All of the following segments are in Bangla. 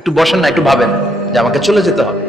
একটু বসেন না, একটু ভাবেন যে আমাকে চলে যেতে হবে।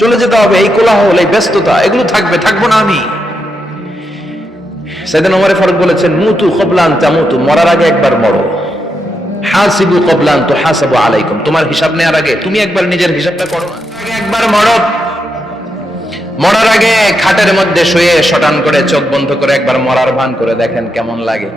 চলে যেতে হবে, এই কোলাহল, এই ব্যস্ততা, এগুলো থাকবে, থাকব না আমি। সেদিন ওমরে ফারুক বলেছেন, মুতু কবলান তামুতু, মরার আগে একবার মরো। হাসিবু কবলান তো হাসাবু আলাইকুম, তোমার হিসাব নেওয়ার আগে, তুমি একবার নিজের হিসাবটা করো না। একবার মরো। মরার আগে খাটের মধ্যে শুয়ে শটান করে চোখ বন্ধ করে একবার মরার ভান করে দেখেন কেমন লাগে।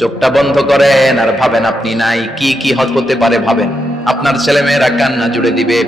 চোখটা বন্ধ করেন আর ভাবেন আপনি নাই, কি কি হতে পারে ভাবেন। আপনার ছেলে মেয়েরা কান্না জুড়ে দিবে।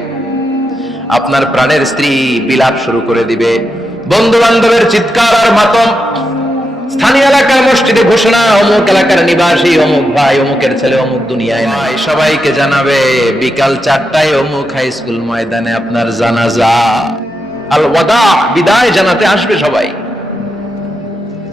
আপনার প্রাণের স্ত্রী বিলাপ শুরু করে দিবে। বন্ধু বান্ধবের চিৎকার আর মাতম। স্থানীয় এলাকার মসজিদে ঘোষণা অমুক এলাকার নিবাসী অমুক ভাই অমুকের ছেলে অমুক দুনিয়ায় নাই। সবাইকে জানাবে বিকাল চারটায় অমুক হাই স্কুল ময়দানে আপনার জানাজা। আল ওয়াদা বিদায় জানাতে আসবে সবাই।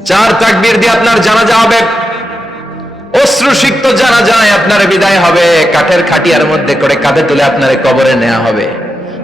চার তাকবীর দিয়ে আপনার জানাজা হবে। অশ্রুসিক্ত যারা যায়, আপনার বিদায় হবে। কাঠের খাটিয়ার মধ্যে করে কাঁধে তুলে আপনার কবরে নেওয়া হবে।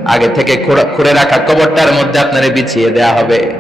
আগে থেকে খোঁড়া- রাখা কবরটার মধ্যে আপনার বিছিয়ে দেয়া হবে।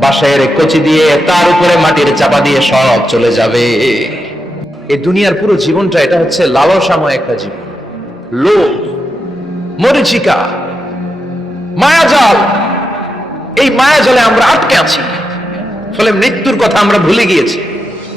বাসায়ের কচি দিয়ে তার উপরে মাটির চাপা দিয়ে সব চলে যাবে। এই দুনিয়ার পুরো জীবনটা, এটা হচ্ছে লালসাময় একটা জীবন। লোভ, মরিচিকা, মায়াজাল। এই মায়াজালে আমরা আটকে আছি। ফলে মৃত্যুর কথা আমরা ভুলে গিয়েছি।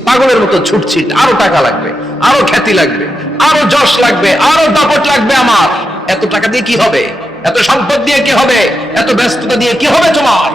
পাগলের মতো ছুটছি, আরও টাকা লাগবে, আরও খ্যাতি লাগবে, আরও যশ লাগবে, আরও দাপট লাগবে আমার। এত টাকা দিয়ে কি হবে? এত সম্পদ দিয়ে কি হবে? এত ব্যস্ততা দিয়ে কি হবে তোমার?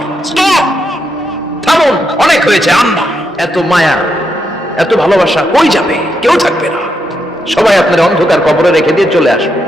অনেক হয়েছে, আন্না। এত মায়া, এত ভালোবাসা কই যাবে? কেউ থাকবে না। সবাই আপনার অন্ধকার কবরে রেখে দিয়ে চলে আসবে।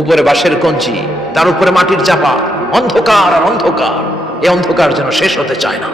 উপরে বাঁশের কঞ্চি, তার উপরে মাটির চাপা, অন্ধকার আর অন্ধকার। এই অন্ধকার যেন শেষ হতে চায় না।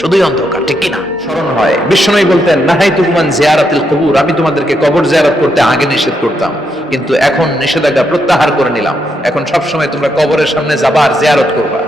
শুধুই অন্ধকার, ঠিক কিনা? স্মরণ হয়। বিষ্ণুই বলতেন, নাহাই তুমান জিয়ারাতিল কবুর, আমি তোমাদেরকে কবর জিয়ারত করতে আগে নিষেধ করতাম, কিন্তু এখন নিষেধাজ্ঞা প্রত্যাহার করে নিলাম। এখন সব সময় তোমরা কবরের সামনে যাবা আর জিয়ারত করবা।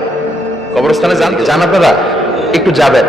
কবরস্থানে যান জান আপনারা? একটু যাবেন।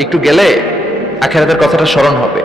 একটু গেলে আখেরাতের কথাটা স্মরণ হবে।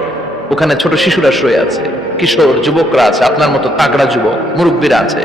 ওখানে ছোট শিশুরা শুয়ে আছে, কিশোর, যুবকরা আছে, আপনার মতো তাগড়া যুবক, মুরব্বীরা আছে।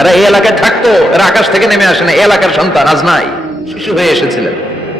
এরা এই এলাকায় থাকতো, এরা আকাশ থেকে নেমে আসে না এলাকার সন্তান আজ নাই। শিশু হয়ে এসেছিলেন।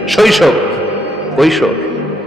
শৈশব। কৈশোর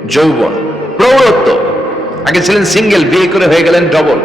যৌবন, প্রৌঢ়ত্ব। আগে ছিলেন সিঙ্গেল, বিয়ে করে হয়ে গেলেন ডবল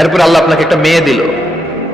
এরপরে আল্লাহ আপনাকে একটা মেয়ে দিল।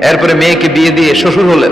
এরপরে মেয়েকে বিয়ে দিয়ে শ্বশুর হলেন।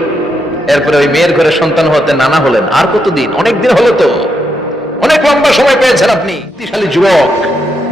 এরপরে ওই মেয়ের ঘরে সন্তান হতে নানা হলেন। আর কতদিন? অনেক দিন হলো তো। অনেক লম্বা সময় পেয়েছেন আপনি। শক্তিশালী যুবক।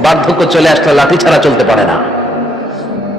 বার্ধক্য চলে আসলে লাঠি ছাড়া চলতে পারে না।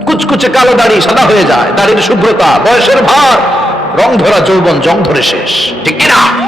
কুচকুচে কালো দাড়ি সাদা হয়ে যায়। দাড়ির শুভ্রতা, বয়সের ভার। রং ধরা যৌবন জং ধরে শেষ। ঠিক কিনা?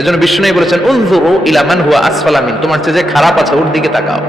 এজন্য বিষ্ণু বলেছেন, উনজুরু ইলা হুয়া আসফালামিন তোমার চেয়ে যে খারাপ আছে, ওর দিকে তাকাও।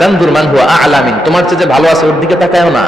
তানজুর মান হুয়া আলামিন তোমার চেয়ে যে ভালো আছে, ওর দিকে তাকাও না।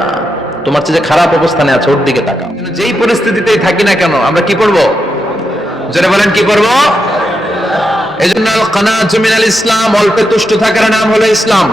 তোমার চেয়ে যে খারাপ অবস্থানে আছে, ওর দিকে তাকাও। যেই পরিস্থিতিতেই থাকি না কেন, আমরা কি পড়ব যারা বলেন, কি পড়ব এই জন্য কানাত মিনাল ইসলাম, অল্পে তুষ্ট থাকার নাম হলো ইসলাম।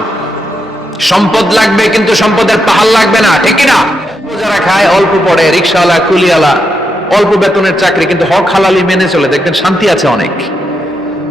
সম্পদ লাগবে, কিন্তু সম্পদের পাহাড় লাগবে না, ঠিক না? যারা খায় অল্প পড়ে রিক্সাওয়ালা, কুলিওয়ালা অল্প বেতনের চাকরি, কিন্তু হক হালালি মেনে চলে। দেখবেন শান্তি আছে অনেক।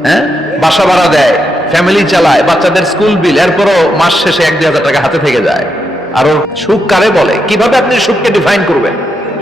হ্যাঁ? বাসা ভাড়া দেয় ফ্যামিলি চালায়, বাচ্চাদের স্কুল বিল এরপরও মাস শেষে এক দুই হাজার টাকা হাতে থেকে যায়। আরও সুখ কারে বলে? কীভাবে আপনি সুখকে ডিফাইন করবেন?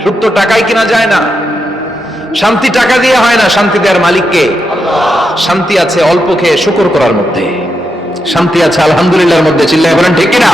সুখ তো টাকায় কিনা যায় না। শান্তি টাকা দিয়ে হয় না, শান্তি দেওয়ার মালিককে। শান্তি আছে অল্প খেয়ে শুকর করার মধ্যে। শান্তি আছে আলহামদুলিল্লাহর মধ্যে চিল্লাই বলেন, ঠিক কিনা?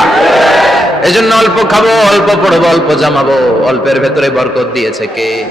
এই জন্য অল্প খাব, অল্প পড়ব, অল্প জামাবো, অল্পের ভেতরে বরকত দিয়েছে কে?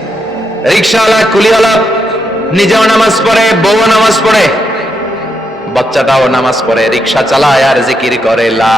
রিক্সাওয়ালা, কুলিওয়ালা, নিজেও নামাজ পড়ে বউ নামাজ পড়ে। বাচ্চাটাও নামাজ পড়ে, রিক্সা চালায় আর জিকির করে, লা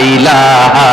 ইলাহা